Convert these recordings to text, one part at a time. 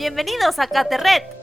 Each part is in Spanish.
Bienvenidos a Caterret.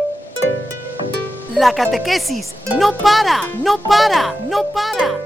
La catequesis no para, no para, no para.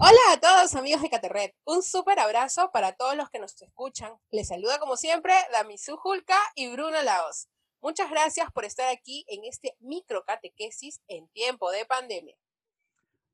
Hola a todos amigos de Caterret, un súper abrazo para todos los que nos escuchan. Les saluda como siempre Damisu Julka y Bruno Laos. Muchas gracias por estar aquí en este micro catequesis en tiempo de pandemia.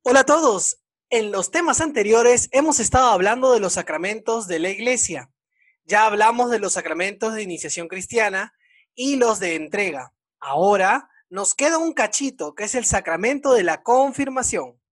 Hola a todos. En los temas anteriores hemos estado hablando de los sacramentos de la iglesia. Ya hablamos de los sacramentos de iniciación cristiana y los de entrega. Ahora nos queda un cachito que es el sacramento de la confirmación.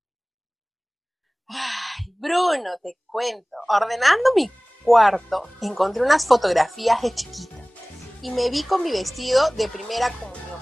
Ay, Bruno, te cuento. Ordenando mi cuarto, encontré unas fotografías de chiquita y me vi con mi vestido de primera comunión.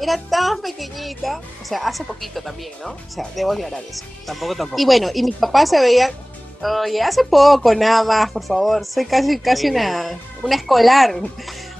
Era tan pequeñita, o sea, hace poquito también, ¿no? O sea, debo aclarar eso. Tampoco, tampoco. Y bueno, y mis papás se veían, oye, hace poco nada más, por favor, soy casi, casi una, una escolar.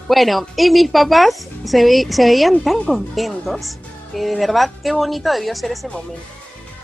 Bueno, y mis papás se, se veían tan contentos que de verdad qué bonito debió ser ese momento.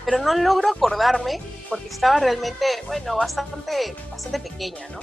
Pero no logro acordarme porque estaba realmente, bueno, bastante, bastante pequeña, ¿no?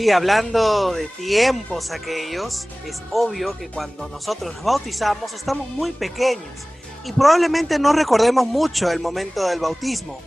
Sí, hablando de tiempos aquellos, es obvio que cuando nosotros nos bautizamos estamos muy pequeños y probablemente no recordemos mucho el momento del bautismo.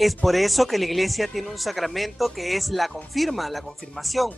Es por eso que la iglesia tiene un sacramento que es la confirma, la confirmación,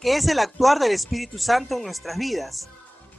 que es el actuar del Espíritu Santo en nuestras vidas.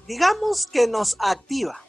Digamos que nos activa.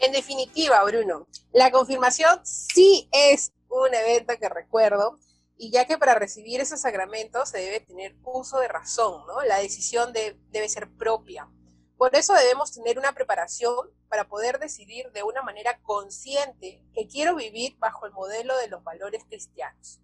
En definitiva, Bruno, la confirmación sí es un evento que recuerdo y ya que para recibir ese sacramento se debe tener uso de razón, ¿no? La decisión debe ser propia. Por eso debemos tener una preparación para poder decidir de una manera consciente que quiero vivir bajo el modelo de los valores cristianos.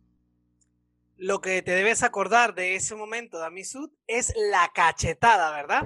Lo que te debes acordar de ese momento, Damisud, es la cachetada, ¿verdad?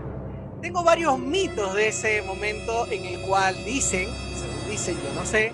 Tengo varios mitos de ese momento en el cual dicen, según dicen, yo no sé,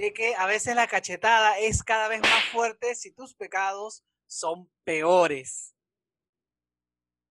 de que a veces la cachetada es cada vez más fuerte si tus pecados son peores.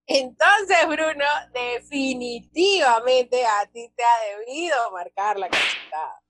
Entonces, Bruno, definitivamente a ti te ha debido marcar la cachetada.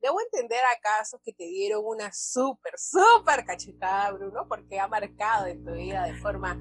¿Debo entender acaso que te dieron una súper, súper cachetada, Bruno? Porque ha marcado en tu vida de forma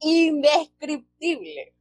indescriptible.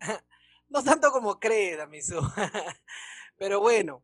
no tanto como crees, Damisu. Pero bueno,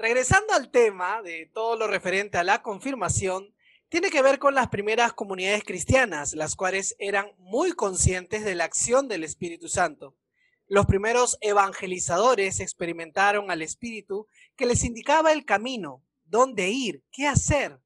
Regresando al tema de todo lo referente a la confirmación, tiene que ver con las primeras comunidades cristianas, las cuales eran muy conscientes de la acción del Espíritu Santo. Los primeros evangelizadores experimentaron al Espíritu que les indicaba el camino, dónde ir, qué hacer.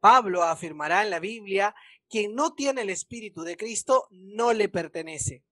Pablo afirmará en la Biblia, quien no tiene el Espíritu de Cristo no le pertenece.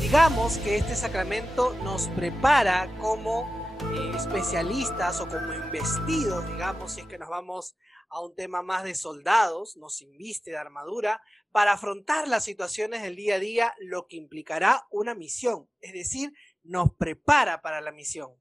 Digamos que este sacramento nos prepara como eh, especialistas o como investidos, digamos, si es que nos vamos a un tema más de soldados, nos inviste de armadura para afrontar las situaciones del día a día, lo que implicará una misión, es decir, nos prepara para la misión.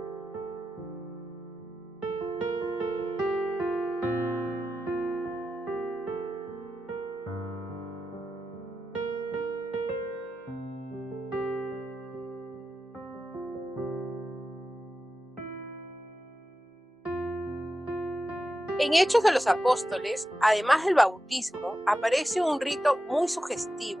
En Hechos de los Apóstoles, además del bautismo, aparece un rito muy sugestivo,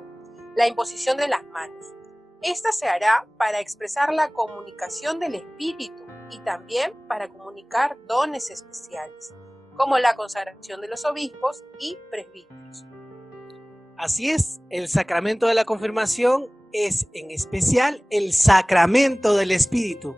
la imposición de las manos. Esta se hará para expresar la comunicación del Espíritu y también para comunicar dones especiales, como la consagración de los obispos y presbíteros. Así es, el sacramento de la confirmación es en especial el sacramento del Espíritu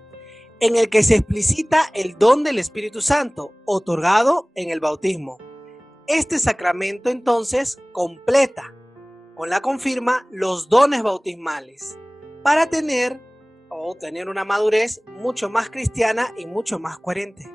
en el que se explicita el don del Espíritu Santo, otorgado en el bautismo. Este sacramento entonces completa con la confirma los dones bautismales para tener o tener una madurez mucho más cristiana y mucho más coherente.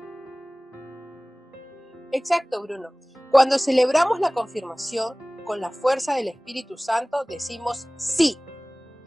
Exacto, Bruno. Cuando celebramos la confirmación con la fuerza del Espíritu Santo, decimos sí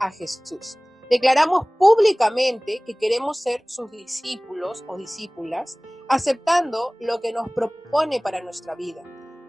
a Jesús. Declaramos públicamente que queremos ser sus discípulos o discípulas aceptando lo que nos propone para nuestra vida.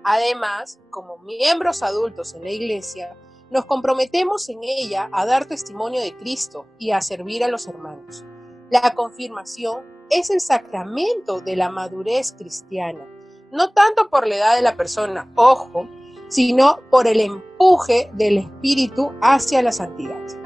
Además, como miembros adultos en la iglesia, nos comprometemos en ella a dar testimonio de Cristo y a servir a los hermanos. La confirmación es el sacramento de la madurez cristiana, no tanto por la edad de la persona, ojo, sino por el empuje del Espíritu hacia la santidad.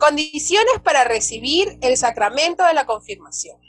Condiciones para recibir el sacramento de la confirmación.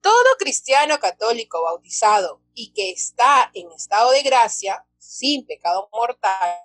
Todo cristiano católico bautizado y que está en estado de gracia, sin pecado mortal,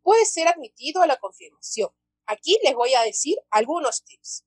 puede ser admitido a la confirmación. Aquí les voy a decir algunos tips.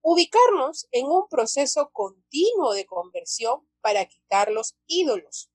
Ubicarnos en un proceso continuo de conversión para quitar los ídolos.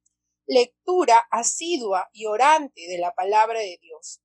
Lectura asidua y orante de la palabra de Dios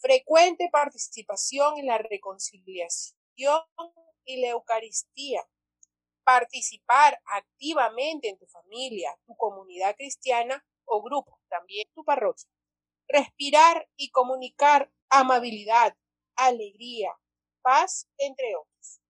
frecuente participación en la reconciliación y la Eucaristía, participar activamente en tu familia, tu comunidad cristiana o grupo, también tu parroquia, respirar y comunicar amabilidad, alegría, paz, entre otros.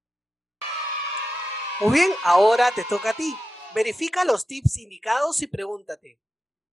Muy bien, ahora te toca a ti. Verifica los tips indicados y pregúntate,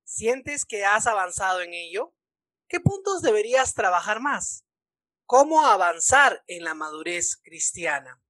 ¿sientes que has avanzado en ello? ¿Qué puntos deberías trabajar más? ¿Cómo avanzar en la madurez cristiana?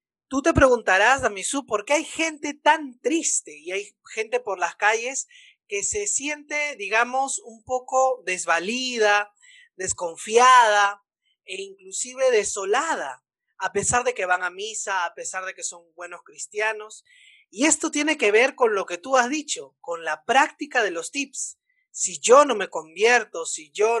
Tú te preguntarás, Damisú, ¿por qué hay gente tan triste y hay gente por las calles que se siente, digamos, un poco desvalida, desconfiada e inclusive desolada, a pesar de que van a misa, a pesar de que son buenos cristianos? Y esto tiene que ver con lo que tú has dicho, con la práctica de los tips si yo no me convierto, si yo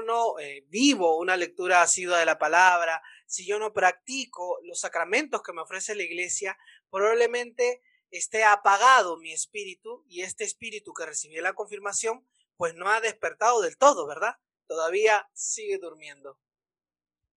no eh, vivo una lectura asidua de la palabra, si yo no practico los sacramentos que me ofrece la iglesia, probablemente esté apagado mi espíritu y este espíritu que recibí la confirmación, pues no ha despertado del todo, ¿verdad? Todavía sigue durmiendo.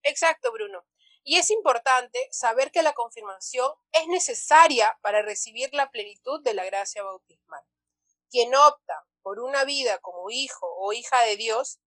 Exacto, Bruno. Y es importante saber que la confirmación es necesaria para recibir la plenitud de la gracia bautismal. Quien opta por una vida como hijo o hija de Dios,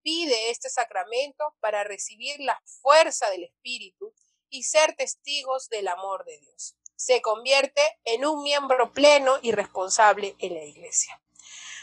pide este sacramento para recibir la fuerza del Espíritu y ser testigos del amor de Dios. Se convierte en un miembro pleno y responsable en la iglesia.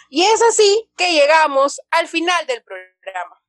Y es así que llegamos al final del programa.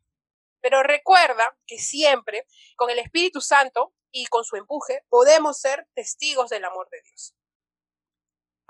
Pero recuerda que siempre, con el Espíritu Santo y con su empuje, podemos ser testigos del amor de Dios.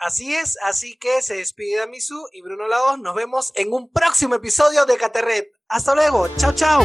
Así es, así que se despide Misu y Bruno Lagos. Nos vemos en un próximo episodio de Caterret. Hasta luego, chao, chao.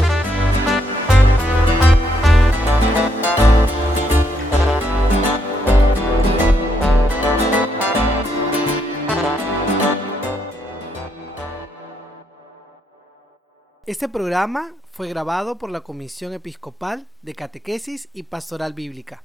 Este programa fue grabado por la Comisión Episcopal de Catequesis y Pastoral Bíblica